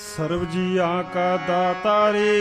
ਸਰਬ ਜੀਆਂ ਕਾ ਦਾਤਾ ਰੇ।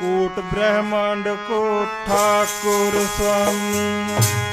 ਕੋਟ ਬ੍ਰਹਮੰਡ ਕੋ ਠਾਕੁਰ ਸੁਆਮੀ,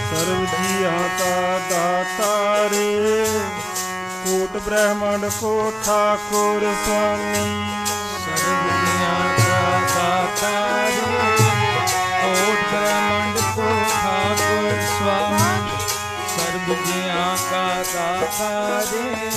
ਸਰਬ ਜੀਆਂ ਕਾ ਦਾਤਾ ਰੇ। ਕੋਟ ਬ੍ਰਹਮੰਡ ਕੋ ਠਾਕੁਰ ਸੁਆਮੀ। ਜੀਆਂ ਕਾ ਦਾਤਾ ਰੇ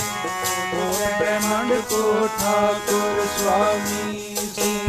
ਓਟ ਬ੍ਰਹਮੰਡ ਕੋ ਠਾਕੁਰ ਸੁਆਮੀ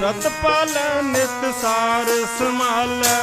ਪ੍ਰਤਪਾਲੈ ਨਿਤ ਸਾਰ ਸੰਭਾਲੈ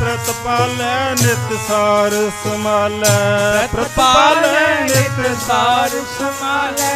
ਪ੍ਰਤਪਾਲੈ ਨਿਤ ਸਾਰ ਸੰਭਾਲੈ। ਪ੍ਰਤਪਾਲੈ ਨਿਤ ਸਾਰ ਸਮਾਲੈ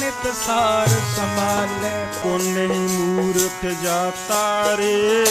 ਨਿਤ ਸਾਰ ਸਮਾਲੈ ਕੋ ਨਹੀਂ ਮੂਰਖ ਜਾਤਾ ਰੇ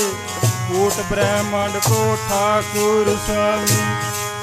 ਕੋਟ ਬ੍ਰਹਮੰਡ ਕੋ ਠਾਕੁਰ ਸੁਆਮੀ।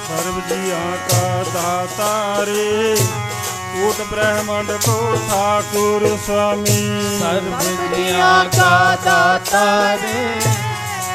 ਸਰਬ ਜੀਆਂ ਕਾ ਦਾਤਾ ਰੇ ਕੋਟ ਬ੍ਰਹਮੰਡ ਕੋ ਠਾਕੁਰ ਸੁਆਮੀ। ਸਰਬ ਜੀਆਂ ਕਾ ਦਾਤਾ ਰੇ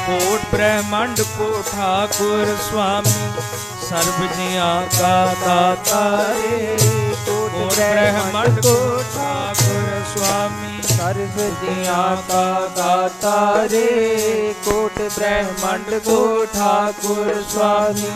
ਕੋਟ ਬ੍ਰਹਮੰਡ ਕੋ ਠਾਕੁਰ ਸੁਆਮੀ। ਸਰਬ ਜੀਆਂ ਕਾ ਦਾਤਾ ਰੇ ਕੋਟ ਬ੍ਰਹਮੰਡ ਕੋ ਠਾਕੁਰ ਸੁਆਮੀ ਸਰਬ ਜੀਆਂ ਕਾ ਦਾਤਾ ਰੇ ਕੋਟ ਬ੍ਰਹਮੰਡ ਕੋ ਠਾਕੁਰ ਸੁਆਮੀ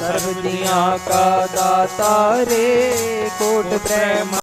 ਸਰਬ ਜੀਆਂ ਕਾ ਦਾਤਾ ਰੇ ਕੋਟ ਬ੍ਰਹਮੰਡ